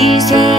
easy